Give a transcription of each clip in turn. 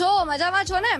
છો? મજામાં છો ને?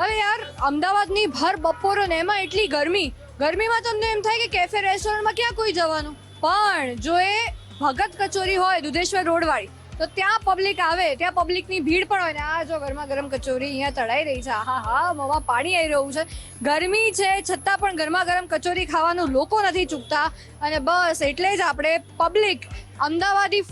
હવે યાર, અમદાવાદની ભર બપોરો ને એમાં એટલી ગરમી. ગરમીમાં તમને એમ થાય કે કેફે રેસ્ટોરન્ટમાં ક્યાં કોઈ જવાનું? પણ જો એ ભગત કચોરી હોય, દુધેશ્વર રોડવાળી તો ત્યાં પબ્લિક આવે ત્યાં પબ્લિકની ભીડ પણ હોય ને આ જો ગરમા ગરમ કચોરી અહીંયા તળાઈ રહી છે. હા હા મોમાં પાણી આવી રહ્યું છે. ગરમી છે છતાં પણ ગરમા ગરમ કચોરી ખાવાનું લોકો નથી ચૂકતા. અને બસ એટલે જ આપણે પબ્લિક અમદાવાદી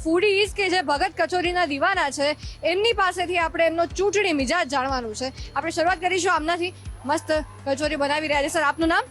ફૂડીઝ કે જે ભગત કચોરીના દીવાના છે એમની પાસેથી આપણે એમનો ચૂંટણી મિજાજ જાણવાનું છે. આપણે શરૂઆત કરીશું આમનાથી. મસ્ત કચોરી બનાવી રહ્યા છે. સર આપનું નામ?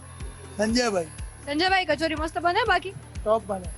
સંજયભાઈ. સંજયભાઈ કચોરી મસ્ત બને? બાકી? ટોપ બને.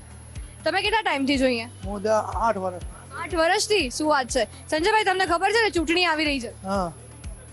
તમે કેટલા ટાઈમથી જોઈએ હું આઠ વર્ષ આઠ વર્ષથી શું વાત છે? સંજયભાઈ તમને ખબર છે ને ચૂંટણી આવી રહી છે. હા.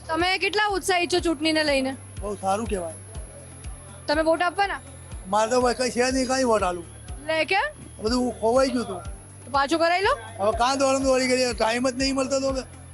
તમે કેટલા ઉત્સાહિત છો ચૂંટણીને લઈને? બહુ સારું કહેવાય. તમે વોટ આપવાના? મારે તો ભાઈ કઈ છે નહીં કઈ વોટ આલું. લે કે? બધું ખોવાઈ ગયું તો. પાછું કરાવી લો. હવે કાં દોડમ દોડી કરી ટાઈમ જ નહીં મળતો તો.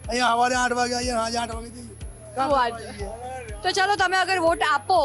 અહીંયા સવારે આઠ વાગે અહીંયા સાંજે આઠ વાગે જઈએ. તો ચલો તમે અગર વોટ આપો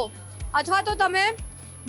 અથવા તો તમે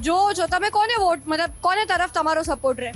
જો છો તમે કોને વોટ મતલબ કોને તરફ તમારો સપોર્ટ રહે?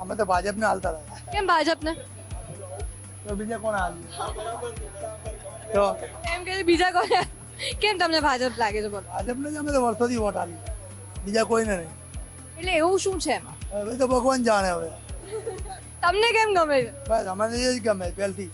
અમે તો ભાજપને હાલતા હતા. કેમ ભાજપને તો બીજા કોણ આવ્યું તો? એમ કે બીજા કોને કેમ તમને ભાજપ લાગે છે બોલો. ભાજપને જ અમે તો વર્ષોથી વોટ આપી બીજા કોઈને નહીં. એટલે એવું શું છે એમાં? હવે તો ભગવાન જાણે હવે. તમને કેમ ગમે છે? બસ અમને એ જ ગમે પહેલથી.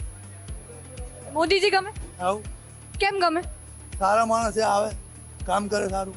મોદીજી ગમે? આવું. કેમ ગમે? સારા માણસ છે આવે કામ કરે સારું.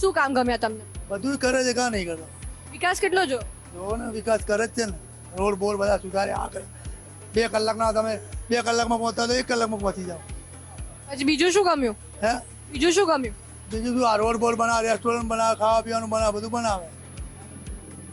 શું કામ ગમ્યા તમને? બધું કરે છે કા નહીં કરતો. વિકાસ કેટલો જો જો ને વિકાસ કરે જ છે ને. રોડ બોલ બધા સુધારે આગળ બે કલાકના તમે બે કલાકમાં પહોંચતા તો એક કલાકમાં પહોંચી જાઓ. પછી બીજું શું ગમ્યું? હે? બીજું શું ગમ્યું? બીજું શું? આ રોડ બોલ બનાવે રેસ્ટોરન્ટ બનાવે ખાવા પીવાનું બનાવે બધું બનાવે.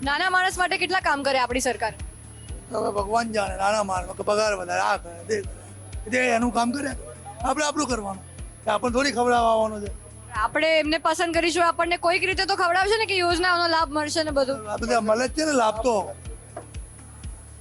નાના માણસ માટે કેટલા કામ કરે આપણી સરકાર? હવે ભગવાન જાણે નાના માણસ પગાર વધારે આ કરે તે કરે. તે એનું કામ કરે. આપણે આપણું કરવાનું. કે આપણને થોડી ખવડાવવાનું છે. આપણે એમને પસંદ કરીશું આપણને કોઈક રીતે તો ખવડાવશે ને કે યોજનાઓનો લાભ મળશે ને બધું? બધા મળે જ છે ને લાભ તો.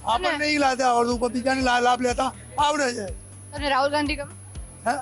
આપણને નહીં લાતા આવડતું પણ બીજાને લાભ લેતા. આવડે છે. તમને રાહુલ ગાંધી ગમે? હે?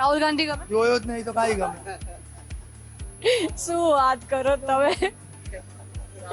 રાહુલ ગાંધી ગમે? જોયો જ નહીં તો કાંઈ ગમે. શું વાત કરો તમે?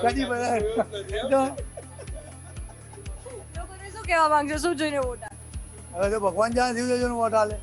કદી બધા લોકોને શું કહેવા માંગશો? શું જોઈને વોટ હવે તો ભગવાન જ્યાં જીવ જજો વોટ આલે.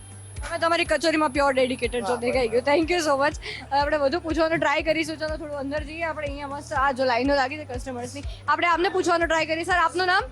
તમે તમારી કચોરીમાં પ્યોર ડેડિકેટેડ છો દેખાઈ ગયું. થેન્ક યુ સો મચ આપણે વધુ પૂછવાનું ટ્રાય કરીશું. ચલો થોડું અંદર જઈએ. આપણે અહીંયા મસ્ત આ જો લાઈનો લાગી છે કસ્ટમર્સની આપણે આપને પૂછવાનું ટ્રાય કરીએ. સર આપનું નામ?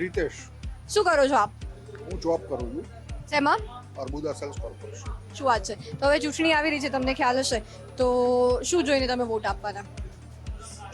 રીતેશ. શું કરો છો આપ? હું જોબ કરું છું. શેમાં? અર્બુદા સેલ્સ કોર્પોરેશન શું વાત છે. તો હવે ચૂંટણી આવી રહી છે તમને ખ્યાલ હશે. તો શું જોઈને તમે વોટ આપવાના?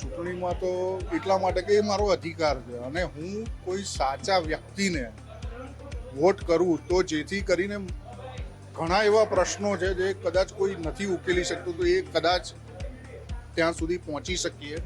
ચૂંટણીમાં તો એટલા માટે કે એ મારો અધિકાર છે અને હું કોઈ સાચા વ્યક્તિને વોટ કરું તો જેથી કરીને ઘણા એવા પ્રશ્નો છે જે કદાચ કોઈ નથી ઉકેલી શકતું તો એ કદાચ ત્યાં સુધી પહોંચી શકીએ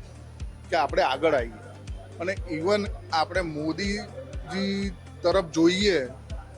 કે આપણે આગળ આવીએ. અને ઇવન આપણે મોદીજી તરફ જોઈએ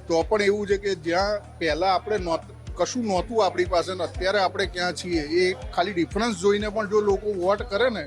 તો પણ એવું છે કે જ્યાં પહેલાં આપણે નહોત કશું નહોતું આપણી પાસે ને અત્યારે આપણે ક્યાં છીએ એ ખાલી ડિફરન્સ જોઈને પણ જો લોકો વોટ કરે ને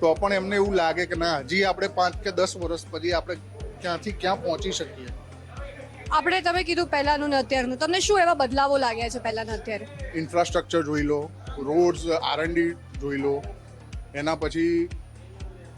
તો પણ એમને એવું લાગે કે ના હજી આપણે પાંચ કે દસ વર્ષ પછી આપણે ક્યાંથી ક્યાં પહોંચી શકીએ. આપણે તમે કીધું પહેલાનું ને અત્યારનું. તમને શું એવા બદલાવો લાગ્યા છે પહેલાં અત્યારે? ઇન્ફ્રાસ્ટ્રક્ચર જોઈ લો રોડ્સ આરએનડી જોઈ લો એના પછી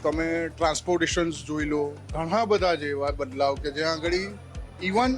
તમે ટ્રાન્સપોર્ટેશન્સ જોઈ લો, ઘણા બધા જે એવા બદલાવ કે જ્યાં આગળ ઇવન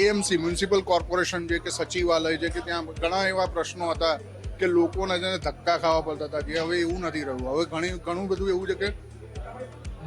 એએમસી મ્યુનિસિપલ કોર્પોરેશન છે કે સચિવાલય છે કે ત્યાં ઘણા એવા પ્રશ્નો હતા કે લોકોને જેને ધક્કા ખાવા પડતા હતા, જે હવે એવું નથી રહ્યું. હવે ઘણી, ઘણું બધું એવું છે કે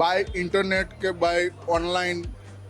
બાય ઇન્ટરનેટ કે બાય ઓનલાઈન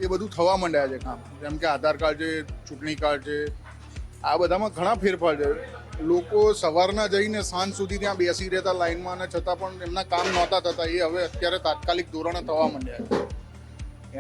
એ બધું થવા માંડ્યા છે કામ. જેમ કે આધાર કાર્ડ છે ચૂંટણી કાર્ડ છે આ બધામાં ઘણા ફેરફાર છે. લોકો સવારના જઈને સાંજ સુધી ત્યાં બેસી રહેતા લાઇનમાં અને છતાં પણ એમના કામ નહોતા થતા. એ હવે અત્યારે તાત્કાલિક ધોરણે થવા માંડ્યા છે.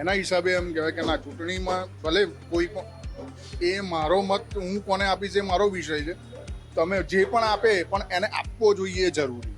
એના હિસાબે એમ કહેવાય કે ના, ચૂંટણીમાં ભલે કોઈ પણ, એ મારો મત, હું કોને આપીશ એ મારો વિષય છે. તમે જે પણ આપે પણ એને આપવો જોઈએ જરૂરી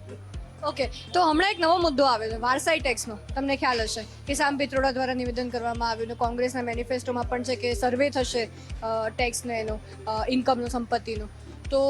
ઓકે, તો હમણાં એક નવો મુદ્દો આવ્યો છે, વારસાઈ ટેક્સનો. તમને ખ્યાલ હશે કિસાન પિત્રોડા દ્વારા નિવેદન કરવામાં આવ્યું ને કોંગ્રેસના મેનિફેસ્ટોમાં પણ છે કે સર્વે થશે ટેક્સને એનો ઇન્કમનો સંપત્તિનો. તો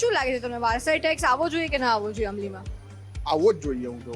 શું લાગે છે તમને? વારસાઈ ટેક્સ આવવો જોઈએ કે ના આવવો જોઈએ અમલીમાં? આવવો જ જોઈએ હું તો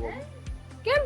કેમ?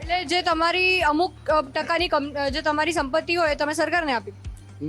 એટલે જે તમારી અમુક ટકાની જે તમારી સંપત્તિ હોય તમે સરકારને આપી.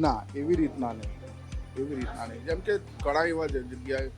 ના એવી રીતના નહીં. એવી રીતના નહીં. જેમ કે ઘણા એવા જગ્યાએ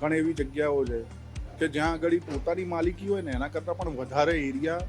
ઘણી એવી જગ્યાઓ છે કે જ્યાં આગળ પોતાની માલિકી હોય ને એના કરતાં પણ વધારે એરિયા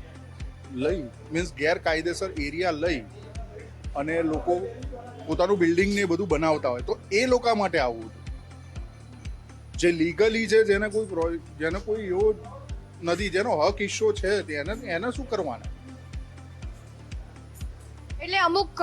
લઈ મીન્સ ગેરકાયદેસર એરિયા લઈ અને લોકો પોતાનું બિલ્ડિંગ ને બધું બનાવતા હોય. તો એ લોકો માટે આવું જે લીગલી છે જેને કોઈ જેને કોઈ એવો નથી જેનો હક હિસ્સો છે તેને એને શું કરવાના? એટલે અમુક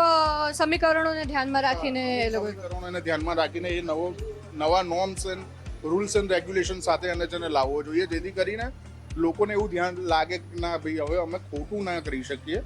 સમીકરણોને ધ્યાનમાં રાખીને એ લોકો સમીકરણોને ધ્યાનમાં રાખીને એ નવો નવા norms and rules and regulation સાથે એને જેને લાવવો જોઈએ જેથી કરીને લોકોને એવું ધ્યાન લાગે કે ના ભાઈ હવે અમે ખોટું ના કરી શકીએ.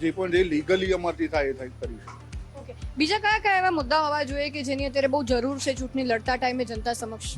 જે પણ જે લીગલી અમારથી થાય એ થાય કરી શકીએ. બીજા કયા કયા એવા મુદ્દા હોવા જોઈએ કે જેની અત્યારે બહુ જરૂર છે ચૂંટણી લડતા ટાઈમે જનતા સમક્ષ?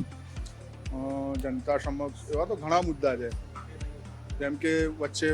જનતા સમક્ષ એવા તો ઘણા મુદ્દા છે. જેમ કે વચ્ચે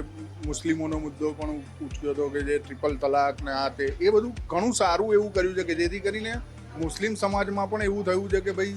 મુસ્લિમોનો મુદ્દો પણ પૂછ્યો હતો કે જે ટ્રિપલ તલાક ને આ તે, એ બધું ઘણું સારું એવું કર્યું છે કે જેથી કરીને મુસ્લિમ સમાજમાં પણ એવું થયું છે કે ભાઈ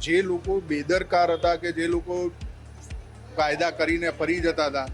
જે લોકો બેદરકાર હતા કે જે લોકો કાયદા કરીને ફરી જતા હતા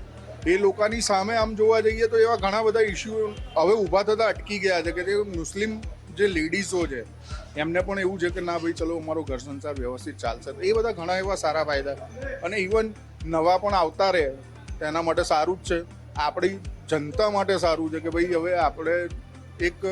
એ લોકોની સામે આમ જોવા જઈએ તો એવા ઘણા બધા ઇસ્યુ હવે ઊભા થતા અટકી ગયા છે કે જે મુસ્લિમ જે લેડીઝો છે, એમને પણ એવું છે કે ના ભાઈ, ચલો અમારો ઘર સંસાર વ્યવસ્થિત ચાલશે. એ બધા ઘણા એવા સારા ફાયદા. અને ઇવન નવા પણ આવતા રહે, તેના માટે સારું જ છે. આપણી જનતા માટે સારું છે કે ભાઈ, હવે આપણે એક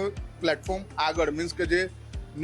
પ્લેટફોર્મ આગળ મીન્સ કે જે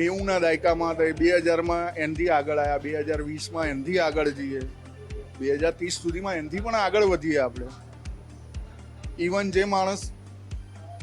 નેવુંના દાયકામાં હતા બે હજારમાં એનથી આગળ આવ્યા બે હજાર વીસમાં એનથી આગળ જઈએ. બે હજાર ત્રીસ સુધીમાં એનથી પણ આગળ વધીએ આપણે. ઇવન જે માણસ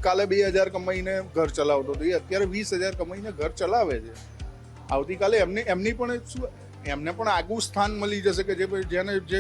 કાલે બે હજાર કમાઈને ઘર ચલાવતો હતો, એ અત્યારે વીસ હજાર કમાઈને ઘર ચલાવે છે. આવતીકાલે એમને, એમની પણ શું, એમને પણ આગવું સ્થાન મળી જશે કે જે જેને, જે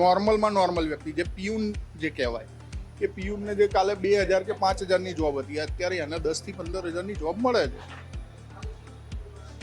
નોર્મલમાં નોર્મલ વ્યક્તિ, જે પિયુન જે કહેવાય કે પિયુનને જે કાલે બે હજાર કે પાંચ હજારની જોબ હતી, અત્યારે એને દસથી પંદર હજારની જોબ મળે છે.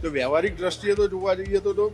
તો વ્યવહારિક દ્રષ્ટિએ તો જોવા જઈએ તો તો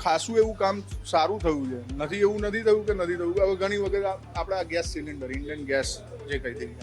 ખાસું એવું કામ સારું થયું છે. નથી એવું નથી થયું કે નથી થયું. હવે ઘણી વખત આપણા ગેસ સિલિન્ડર, ઇન્ડિયન ગેસ જે કહી દઈએ.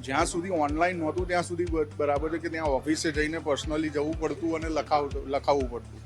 જ્યાં સુધી ઓનલાઈન નહોતું, ત્યાં સુધી બરાબર છે કે ત્યાં ઓફિસે જઈને પર્સનલી જવું પડતું અને લખાવતું લખાવવું પડતું.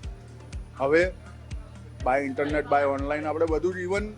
હવે બાય ઇન્ટરનેટ, બાય ઓનલાઈન આપણે બધું જ ઇવન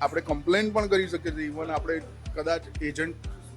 આપણે કમ્પ્લેન પણ કરી શકીએ છીએ. ઇવન આપણે કદાચ એજન્ટ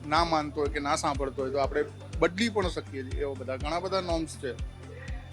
ના માનતો હોય કે ના સાંભળતો હોય તો આપણે બદલી પણ શકીએ છીએ. એવા બધા ઘણા બધા નોર્મ્સ છે.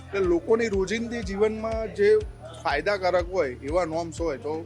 એટલે લોકોની રોજિંદી જીવનમાં જે ફાયદાકારક હોય એવા નોર્મ્સ હોય તો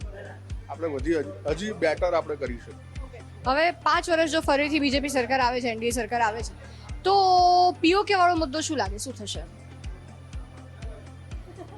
આપણે વધી હજી- હજી બેટર આપણે કરી શકીએ. હવે પાંચ વર્ષ જો ફરીથી બીજેપી સરકાર આવે છે એનડીએ સરકાર આવે છે તો પીઓકે વાળો મુદ્દો શું લાગે? શું થશે?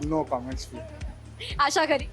નો કોમેન્ટ્સ આશા કરી.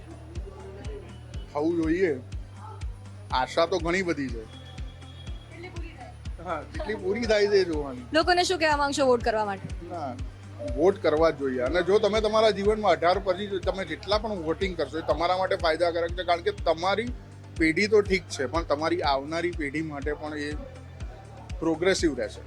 થવું જોઈએ. આશા તો ઘણી બધી છે. હા કેટલી પૂરી થાય છે જોવાની. લોકોને શું કહેવા માંગશો વોટ કરવા માટે? ના. વોટ કરવા જોઈએ. અને જો તમે તમારા જીવનમાં અઢાર પછી તમે જેટલા પણ વોટિંગ કરશો એ તમારા માટે ફાયદાકારક છે કારણ કે તમારી પેઢી તો ઠીક છે પણ તમારી આવનારી પેઢી માટે પણ એ પ્રોગ્રેસિવ રહેશે.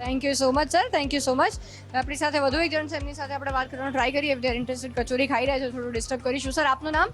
Thank you so much sir thank you so much આપણી સાથે વધુ એક જણ છે એમની સાથે આપણે વાત કરવાનો ટ્રાય કરીએ. if ઇન્ટરેસ્ટેડ કચોરી ખાઈ રહ્યા છે થોડું ડિસ્ટર્બ કરીશું. સર આપનું નામ?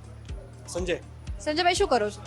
સંજય. સંજયભાઈ શું કરો છો?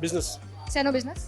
બિઝનેસ શેનો business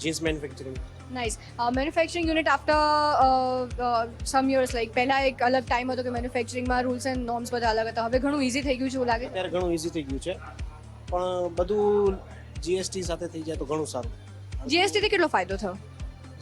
jeans manufacturing nice manufacturing unit after some years like પહેલાં એક અલગ ટાઈમ હતો કે મેન્યુફેક્ચરિંગમાં રૂલ્સ એન્ડ નોર્મ્સ બધા અલગ હતા. હવે ઘણું ઇઝી થઈ ગયું છે એવું લાગે અત્યારે ઘણું ઇઝી થઈ ગયું છે. પણ બધું જીએસટી સાથે થઈ જાય તો ઘણું સારું. જીએસટીથી કેટલો ફાયદો થયો?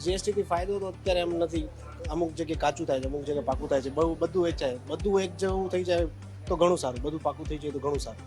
જીએસટીથી ફાયદો તો અત્યારે એમ નથી. અમુક જગ્યાએ કાચું થાય છે અમુક જગ્યાએ પાકું થાય છે. બહુ બધું વેચાય. બધું એક જેવું થઈ જાય તો ઘણું સારું. બધું પાકું થઈ જાય તો ઘણું સારું.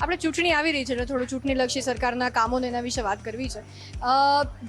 આપણે ચૂંટણી આવી રહી છે એટલે થોડું ચૂંટણીલક્ષી સરકારના કામોને એના વિશે વાત કરવી છે.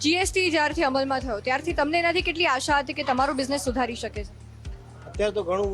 જીએસટી જ્યારથી અમલમાં થયો, ત્યારથી તમને એનાથી કેટલી આશા હતી કે તમારો બિઝનેસ સુધારી શકે છે? અત્યારે તો ઘણું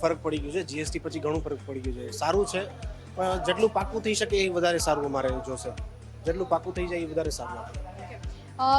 ફરક પડી ગયું છે. જીએસટી પછી ઘણું ફરક પડી ગયું છે. સારું છે, પણ જેટલું પાકું થઈ શકે એ વધારે સારું અમારે જોશે. જેટલું પાકું થઈ જાય એ વધારે સારું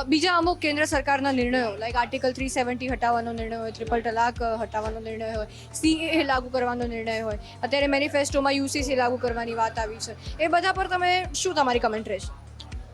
બીજા અમુક કેન્દ્ર સરકારના નિર્ણયો લાઈક આર્ટિકલ થ્રી સેવન્ટી હટાવવાનો નિર્ણય હોય ટ્રિપલ તલાક હટાવવાનો નિર્ણય હોય સીએ લાગુ કરવાનો નિર્ણય હોય. અત્યારે મેનિફેસ્ટોમાં યુસીસી લાગુ કરવાની વાત આવી છે. એ બધા પર તમે શું તમારી કમેન્ટ રહેશે?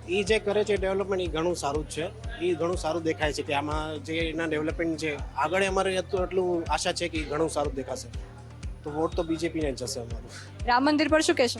એ જે કરે છે ડેવલપમેન્ટ એ ઘણું સારું જ છે. એ ઘણું સારું દેખાય છે કે આમાં જે એના ડેવલપમેન્ટ છે આગળ અમારે એટલું એટલું આશા છે કે ઘણું સારું દેખાશે. તો વોટ તો બીજેપીને જશે અમારું. રામ મંદિર પર શું કહેશો?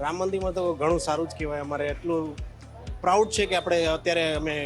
રામ મંદિરમાં તો ઘણું સારું જ કહેવાય. અમારે એટલું પ્રાઉડ છે કે આપણે અત્યારે અમે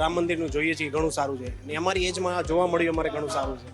રામ મંદિરનું જોઈએ છીએ ઘણું સારું છે. અને અમારી એજમાં જોવા મળ્યું અમારે ઘણું સારું છે.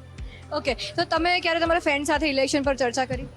ઓકે તો તમે ક્યારે તમારા ફ્રેન્ડ સાથે ઇલેક્શન પર ચર્ચા કરી?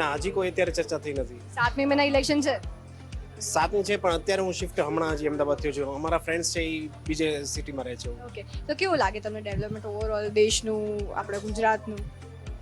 ના હજી કોઈ અત્યારે ચર્ચા થઈ નથી. સાતમી મેના ઇલેક્શન છે? સાતમી છે પણ અત્યારે હું શિફ્ટ હમણાં હજી અમદાવાદ થયો છું. અમારા ફ્રેન્ડ્સ છે એ બીજે સિટીમાં રહે છે. ઓકે તો કેવું લાગે તમને ડેવલપમેન્ટ ઓવરઓલ દેશનું આપણે ગુજરાતનું?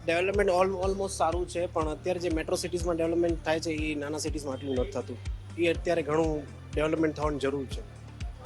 ડેવલપમેન્ટ ઓલ ઓલમોસ્ટ સારું છે પણ અત્યારે જે મેટ્રો સિટીઝમાં ડેવલપમેન્ટ થાય છે એ નાના સિટીઝમાં આટલું નથી થતું. એ અત્યારે ઘણું ડેવલપમેન્ટ થવાની જરૂર છે.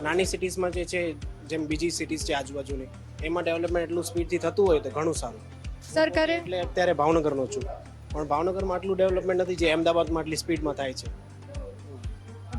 નાની સિટીઝમાં જે છે જેમ બીજી સિટીઝ છે આજુબાજુની એમાં ડેવલપમેન્ટ એટલું સ્પીડથી થતું હોય તો ઘણું સારું. સરકારે? એટલે અત્યારે ભાવનગરનો છું. પણ ભાવનગરમાં આટલું ડેવલપમેન્ટ નથી જે અમદાવાદમાં આટલી સ્પીડમાં થાય છે.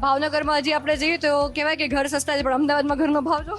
ભાવનગરમાં હજી આપણે જઈએ તો કહેવાય કે ઘર સસ્તા છે પણ અમદાવાદમાં ઘરનો ભાવ જો?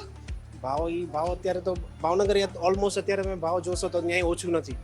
ભાવ એ ભાવ અત્યારે તો ભાવનગર ઓલમોસ્ટ અત્યારે તમે ભાવ જોશો તો ત્યાં ઓછું નથી.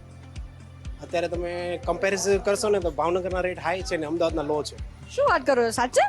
અત્યારે તમે કમ્પેરિઝન કરશો ને તો ભાવનગરના રેટ હાઈ છે ને અમદાવાદના લો છે. શું વાત કરો સાચે?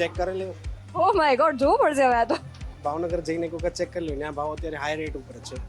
ચેક કરી લેવું ઓ માય ગોડ જોવું પડશે હવે આ તો. ભાવનગર જઈને એક વખત ચેક કરી લો ત્યાં ભાવ અત્યારે હાઈ રેટ ઉપર છે.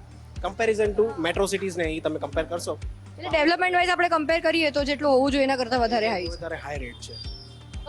કમ્પેરિઝન ટુ મેટ્રો સિટીઝ ને એ તમે કમ્પેર કરશો. એટલે ડેવલપમેન્ટ વાઇઝ આપણે કમ્પેર કરીએ તો જેટલું હોવું જોઈએ એના કરતાં વધારે હાઈ વધારે હાઈ રેટ છે.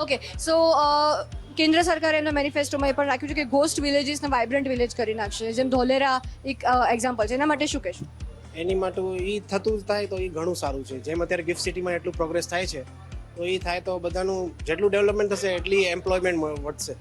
ઓકે સો કેન્દ્ર સરકારે એમના મેનિફેસ્ટોમાં એ પણ રાખ્યું છે કે ગોસ્ટ વિલેજીસને વાઇબ્રન્ટ વિલેજ કરી નાખશે. જેમ ધોલેરા એક એક્ઝામ્પલ છે. એના માટે શું કહેશું? એની માટે એ થતું થાય તો એ ઘણું સારું છે. જેમ અત્યારે ગિફ્ટ સિટીમાં એટલું પ્રોગ્રેસ થાય છે તો એ થાય તો બધાનું જેટલું ડેવલપમેન્ટ થશે એટલી એમ્પ્લોયમેન્ટ વધશે.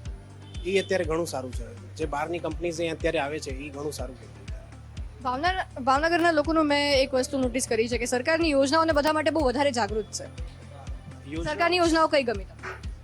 એ અત્યારે ઘણું સારું છે. જે બહારની કંપનીઝ અહીં અત્યારે આવે છે એ ઘણું સારું છે. ભાવનગર ભાવનગરના લોકોનું મેં એક વસ્તુ નોટિસ કરી છે કે સરકારની યોજનાઓને બધા માટે બહુ વધારે જાગૃત છે. સરકારની યોજનાઓ કઈ ગમી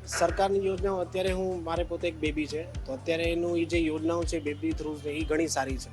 સરકારની યોજનાઓ અત્યારે હું મારે પોતે એક બેબી છે. તો અત્યારે એનું એ જે યોજનાઓ છે બેબી થ્રુ એ ઘણી સારી છે.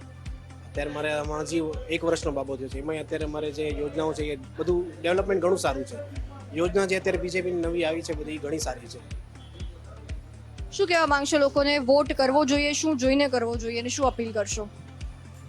અત્યારે મારે હમણાં હજી એક વર્ષનો બાબો થયો છે એમાં અત્યારે મારે જે યોજનાઓ છે એ બધું ડેવલપમેન્ટ ઘણું સારું છે. યોજના જે અત્યારે બીજેપીની નવી આવી છે બધી ઘણી સારી છે. શું કહેવા માંગશો લોકોને? વોટ કરવો જોઈએ શું જોઈને કરવો જોઈએ અને શું અપીલ કરશો?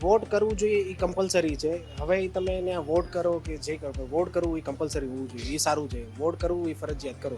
વોટ કરવું જોઈએ એ કમ્પલસરી છે. હવે તમે એને વોટ કરો કે જે કરો વોટ કરવું એ કમ્પલસરી હોવું જોઈએ એ સારું છે. વોટ કરવું એ ફરજિયાત કરો.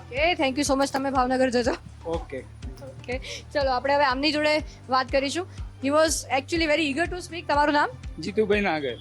Okay thank you so much તમે ભાવનગર જજો. ઓકે ઓકે ચલો આપણે હવે આમની જોડે વાત કરીશું. He was actually very eager to speak તમારું નામ? જીતુભાઈ નાગર.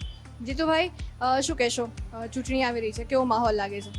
જીતુભાઈ શું કહેશો? ચૂંટણી આવી રહી છે. કેવો માહોલ લાગે છે?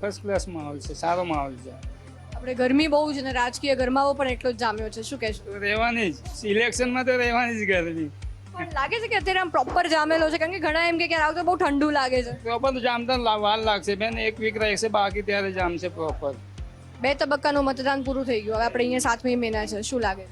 ફર્સ્ટ ક્લાસ માહોલ છે સારો માહોલ છે. આપણે ગરમી બહુ છે અને રાજકીય ગરમાવો પણ એટલો જ જામ્યો છે. શું કહેશો? રહેવાની જ. ઇલેક્શનમાં તો રહેવાની જ ગરમી. પણ લાગે છે કે અત્યારે આમ પ્રોપર જામેલો છે? કારણ કે ઘણા એમ કે ક્યારે આવતો બહુ ઠંડુ લાગે છે. પ્રોપર તો જામતા વાર લાગશે. બેન એક વીક રહેશે બાકી ત્યારે જામશે પ્રોપર બે તબક્કાનું મતદાન પૂરું થઈ ગયું. હવે આપણે અહીંયા સાતમી મહિના છે. શું લાગે?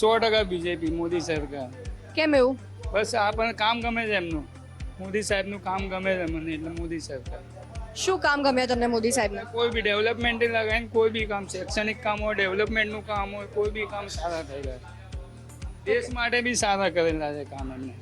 સો ટકા બીજેપી મોદી સરકાર. કેમ એવું? બસ આપણને કામ ગમે છે એમનું. મોદી સાહેબનું કામ ગમે છે મને એટલે મોદી સરકાર શું કામ ગમે તમને મોદી સાહેબને? કોઈ બી ડેવલપમેન્ટ લગાવીને કોઈ બી કામ શૈક્ષણિક કામ હોય ડેવલપમેન્ટનું કામ હોય કોઈ બી કામ સારા થયેલા છે દેશ માટે બી સારા કરેલા છે કામ એમને.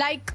લાઈક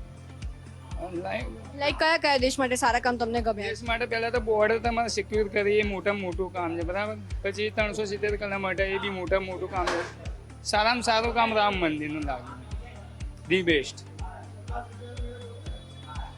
લાઈક કયા કયા દેશ માટે સારા કામ તમને ગમે દેશ માટે પહેલા તો બોર્ડર તમારે સિક્યુર કરી એ મોટામાં મોટું કામ છે બરાબર? પછી ત્રણસો સિત્તેર કલાક માટે એ બી મોટામાં મોટું કામ છે. સારામાં સારું કામ રામ મંદિરનું લાગ્યું ધી બેસ્ટ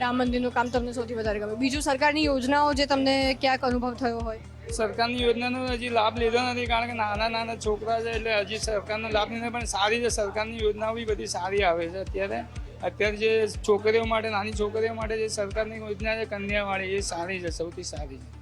રામ મંદિરનું કામ તમને સૌથી વધારે ગમે. બીજું સરકારની યોજનાઓ જે તમને ક્યાંક અનુભવ થયો હોય? સરકારની યોજનાનો હજી લાભ લીધો નથી, કારણ કે નાના નાના છોકરા છે એટલે હજી સરકારનો લાભ નથી પણ સારી છે, સરકારની યોજનાઓ બી બધી સારી આવે છે અત્યારે. અત્યારે જે છોકરીઓ માટે, નાની છોકરીઓ માટે જે સરકારની યોજના છે, કન્યાવાળી, એ સારી છે, સૌથી સારી છે.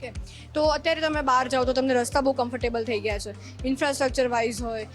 ઓકે. તો અત્યારે તમે બહાર જાઓ તો તમને રસ્તા બહુ કમ્ફર્ટેબલ થઈ ગયા છે. ઇન્ફ્રાસ્ટ્રક્ચર વાઇઝ હોય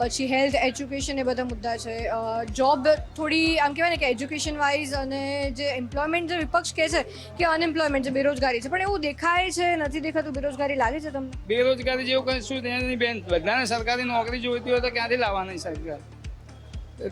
પછી હેલ્થ એજ્યુકેશન એ બધા મુદ્દા છે. જોબ થોડી આમ કહેવાય ને કે એજ્યુકેશન વાઇઝ અને જે એમ્પ્લોયમેન્ટ જે વિપક્ષ કહે છે કે અનએમ્પ્લોયમેન્ટ જે બેરોજગારી છે. પણ એવું દેખાય છે, નથી દેખાતું, બેરોજગારી લાગે છે તમને? બેરોજગારી જેવું કશું તેની બેન. બધાને સરકારી નોકરી જોઈતી હોય તો ક્યાંથી લાવવાની સરકાર?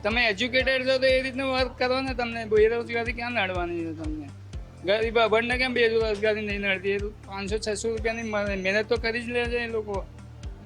તમે એજ્યુકેટેડ છો તો એ રીતનું વર્ક કરો ને તમને. બેરોજગારી ક્યાં નડવાની છે તમને? ગરીબ અભણને કેમ બેરોજગારી નહીં નડતી? એ પાંચસો છસો રૂપિયાની મહેનત તો કરી જ લે છે એ લોકો.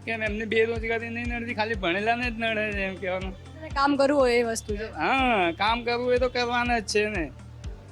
કેમ એમને બેરોજગારી નહીં નડતી? ખાલી ભણેલાને જ નડે છે એમ કહેવાનું. કામ કરવું હોય એ વસ્તુ છે. હા કામ કરવું એ તો કરવાના જ છે ને.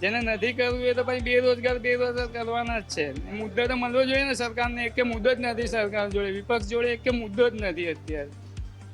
જેને નથી કરવું એ તો પછી બેરોજગાર બેરોજગાર કરવાના જ છે. મુદ્દો તો મળવો જોઈએ ને સરકારને. એક કે મુદ્દો જ નથી સરકાર જોડે. વિપક્ષ જોડે એક કે મુદ્દો જ નથી અત્યારે.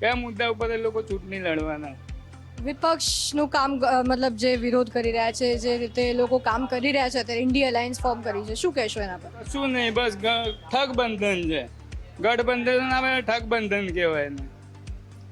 કયા મુદ્દા ઉપર એ લોકો ચૂંટણી લડવાના? વિપક્ષનું કામ મતલબ જે વિરોધ કરી રહ્યા છે, જે રીતે લોકો કામ કરી રહ્યા છે, અત્યારે ઇન્ડિયા અલાયન્સ ફોર્મ કરી છે. શું કહેશો એના પર? શું નહીં, બસ ઠગબંધન છે. ગઠબંધન આવે, ઠગબંધન કહેવાય ને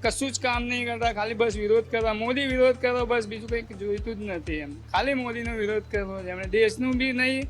કશું જ કામ નહીં કરતા, ખાલી બસ વિરોધ કરવા. મોદી વિરોધ કરો, બસ બીજું કંઈક જોઈતું જ નથી એમ. ખાલી મોદીનો વિરોધ કરવો છે. એમણે દેશનું બી નહીં,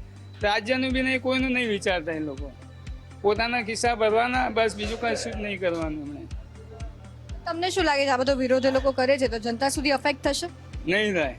રાજ્યનું બી નહીં, કોઈનું નહીં વિચારતા એ લોકો. પોતાના ખિસ્સા ભરવાના, બસ બીજું કશું જ નહીં કરવાનું એમણે. તમને શું લાગે છે? આ બધો વિરોધ એ લોકો કરે છે તો જનતા સુધી અફેક્ટ થશે? નહીં થાય.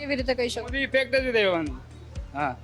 કેવી રીતે કહી શકો? મોદી ઇફેક્ટ જ રહેવાનું હા.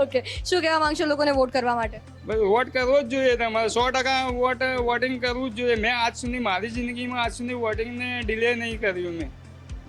ઓકે શું કહેવા માંગશો લોકોને વોટ કરવા માટે? બસ વોટ કરવો જ જોઈએ તમારે. સો ટકા વોટ વોટિંગ કરવું જ જોઈએ. મેં આજ સુધી મારી જિંદગીમાં આજ સુધી વોટિંગને ડિલે નહીં કર્યું મેં.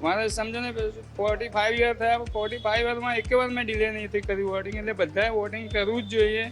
મારે સમજો ને ફોર્ટી ફાઈવ યર થયા ફોર્ટી ફાઈવ યરમાં એક વાર મેં ડિલે નહીં કર્યું વોટિંગ એટલે બધાએ વોટિંગ કરવું જ જોઈએ.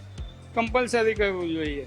કમ્પલસરી કરવું જોઈએ.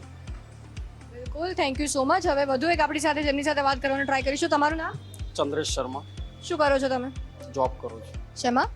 બિલકુલ થેન્ક યુ સો મચ હવે વધુ એક આપણી સાથે જેમની સાથે વાત કરવાનો ટ્રાય કરીશું. તમારું નામ? ચંદ્રેશ શર્મા. શું કરો છો તમે? જોબ કરું છું. શેમાં?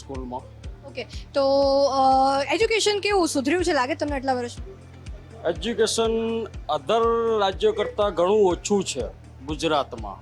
સ્કૂલમાં. ઓકે તો એજ્યુકેશન કેવું સુધર્યું છે? લાગે તમને આટલા વર્ષ? એજ્યુકેશન અધર રાજ્યો કરતાં ઘણું ઓછું છે ગુજરાતમાં.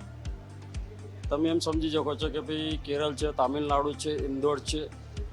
તમે એમ સમજી શકો છો કે ભાઈ કેરળ છે તામિલનાડુ છે ઇન્દોર છે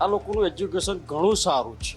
આ લોકોનું એજ્યુકેશન ઘણું સારું છે.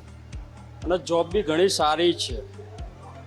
અને જોબ બી ઘણી સારી છે.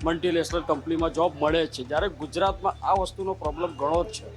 મલ્ટીનેશનલ કંપનીમાં જોબ મળે છે. જ્યારે ગુજરાતમાં આ વસ્તુનો પ્રોબ્લેમ ઘણો જ છે.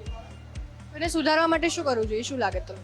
એને સુધારવા માટે શું કરવું જોઈએ? શું લાગે તમને?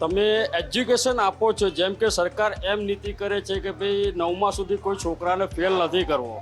તમે એજ્યુકેશન આપો છો. જેમ કે સરકાર એમ નીતિ કરે છે કે ભાઈ નવમા સુધી કોઈ છોકરાને ફેલ નથી કરવો.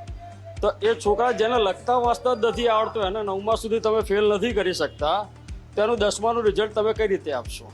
તો એ છોકરા જેને લખતા વાંચતા જ નથી આવડતું એને નવમા સુધી તમે ફેલ નથી કરી શકતા તેનું દસમાનું રિઝલ્ટ તમે કઈ રીતે આપશો?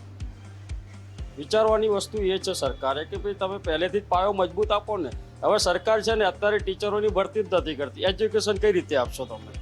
વિચારવાની વસ્તુ એ છે સરકારે કે ભાઈ તમે પહેલેથી જ પાયો મજબૂત આપો ને. હવે સરકાર છે ને અત્યારે ટીચરોની ભરતી જ નથી કરતી. એજ્યુકેશન કઈ રીતે આપશો તમે?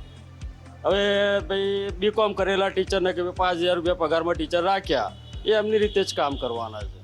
હવે ભાઈ બીકોમ કરેલા ટીચરને કે પાંચ હજાર રૂપિયા પગારમાં ટીચર રાખ્યા એ એમની રીતે જ કામ કરવાના છે.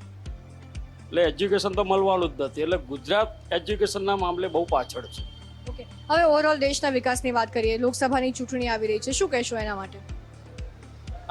એટલે એજ્યુકેશન તો મળવાનું જ નથી. એટલે ગુજરાત એજ્યુકેશનના મામલે બહુ પાછળ છે. ઓકે હવે ઓવરઓલ દેશના વિકાસની વાત કરીએ લોકસભાની ચૂંટણી આવી રહી છે. શું કહેશો એના માટે?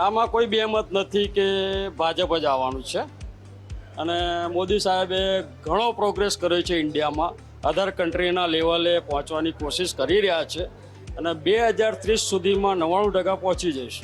આમાં કોઈ બેમત નથી કે ભાજપ જ આવવાનું છે. અને મોદી સાહેબે ઘણો પ્રોગ્રેસ કર્યો છે ઇન્ડિયામાં. અધર કન્ટ્રીના લેવલે પહોંચવાની કોશિશ કરી રહ્યા છે અને બે હજાર ત્રીસ સુધીમાં નવ્વાણું ટકા પહોંચી જઈશ.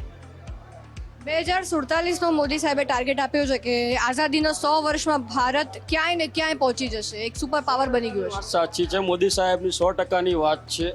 બે હજાર સુડતાલીસનો મોદી સાહેબે ટાર્ગેટ આપ્યો છે કે આઝાદીના સો વર્ષમાં ભારત ક્યાંય ને ક્યાંય પહોંચી જશે. એક સુપર પાવર બની ગયો છે સાચી છે મોદી સાહેબની સો ટકાની વાત છે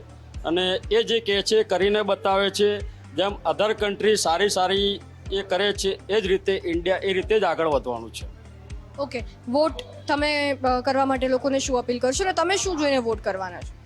અને એ જે કહે છે એ કરીને બતાવે છે જેમ અધર કન્ટ્રી સારી સારી એ કરે છે એ જ રીતે ઇન્ડિયા એ રીતે જ આગળ વધવાનું છે. ઓકે, વોટ તમે કરવા માટે લોકોને શું અપીલ કરશો ને તમે શું જોઈને વોટ કરવાના છો?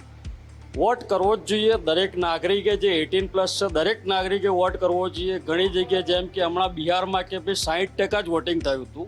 વોટ કરવો જ જોઈએ દરેક નાગરિકે જે એટીન પ્લસ છે દરેક નાગરિકે વોટ કરવો જોઈએ. ઘણી જગ્યાએ જેમ કે હમણાં બિહારમાં કે ભાઈ સાહીઠ ટકા જ વોટિંગ થયું હતું.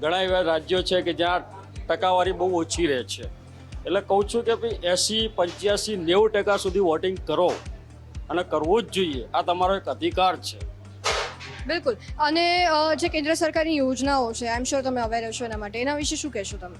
ઘણા એવા રાજ્યો છે કે જ્યાં ટકાવારી બહુ ઓછી રહે છે. એટલે કહું છું કે ભાઈ એંસી, પંચ્યાસી, નેવું ટકા સુધી વોટિંગ કરો. અને કરવું જ જોઈએ. આ તમારો એક અધિકાર છે. બિલકુલ. અને જે કેન્દ્ર સરકારની યોજનાઓ છે આઈ એમ શ્યોર તમે અવેર છો એના માટે. એના વિશે શું કહેશો તમે?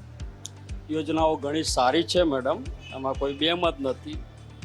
યોજનાઓ ઘણી સારી છે, મેડમ. એમાં કોઈ બેમત નથી.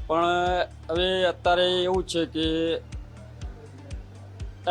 પણ, હવે અત્યારે એવું છે કે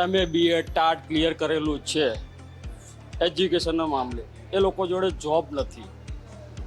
એમએ બીએડ ટાટ ક્લિયર કરેલું છે એજ્યુકેશનના મામલે. એ લોકો જોડે જોબ નથી.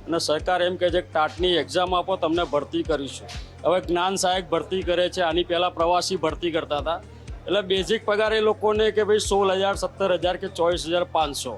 અને સરકાર એમ કહે છે કે ટાટની એક્ઝામ આપો, તમને ભરતી કરીશું. હવે જ્ઞાન સહાયક ભરતી કરે છે, આની પહેલાં પ્રવાસી ભરતી કરતા હતા. એટલે બેઝિક પગાર એ લોકોને કે ભાઈ સોળ હજાર, સત્તર હજાર કે ચોવીસ હજાર, પાંચસો.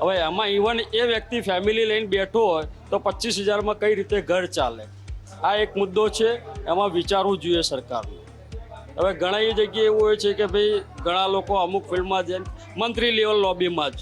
હવે એમાં ઇવન એ વ્યક્તિ ફેમિલી લઈને બેઠો હોય તો પચીસ હજારમાં કઈ રીતે ઘર ચાલે? આ એક મુદ્દો છે, એમાં વિચારવું જોઈએ સરકારનું. હવે ઘણા એ જગ્યાએ એવું હોય છે કે ભાઈ ઘણા લોકો અમુક ફિલ્ડમાં જ મંત્રી લેવલ લોબીમાં જ.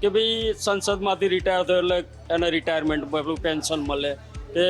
કે ભાઈ સંસદમાંથી રિટાયર થયો એટલે એને રિટાયરમેન્ટ પેન્શન મળે. કે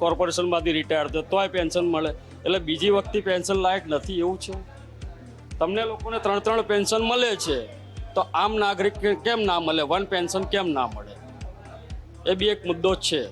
કોર્પોરેશનમાંથી રિટાયર થયો તોય પેન્શન મળે. એટલે બીજી વખતે પેન્શન લાયક નથી એવું છે? તમને લોકોને ત્રણ ત્રણ પેન્શન મળે છે, તો આમ નાગરિક કેમ ના મળે? વન પેન્શન કેમ ના મળે? એ બી એક મુદ્દો છે.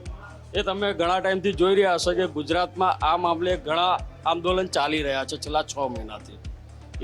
એ તમે ઘણા ટાઈમથી જોઈ રહ્યા હશો કે ગુજરાતમાં આ મામલે ઘણા આંદોલન ચાલી રહ્યા છે છેલ્લા છ મહિનાથી.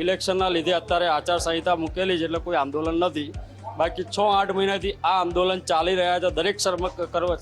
ઇલેક્શનના લીધે અત્યારે આચારસંહિતા મૂકેલી છે એટલે કોઈ આંદોલન નથી. બાકી છ આઠ મહિનાથી આ આંદોલન ચાલી રહ્યા છે દરેક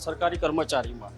સરકારી કર્મચારીમાં.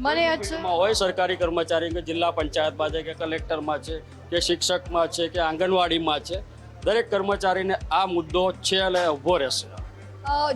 મને હોય સરકારી કર્મચારી કે જિલ્લા પંચાયતમાં છે કે કલેક્ટરમાં છે કે શિક્ષકમાં છે કે આંગણવાડીમાં છે દરેક કર્મચારીને આ મુદ્દો છે અને ઊભો રહેશે.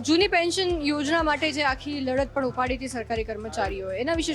જૂની પેન્શન યોજના માટે જે આખી લડત પણ ઉપાડી હતી સરકારી કર્મચારીઓએ એના વિશે